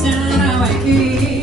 and i keep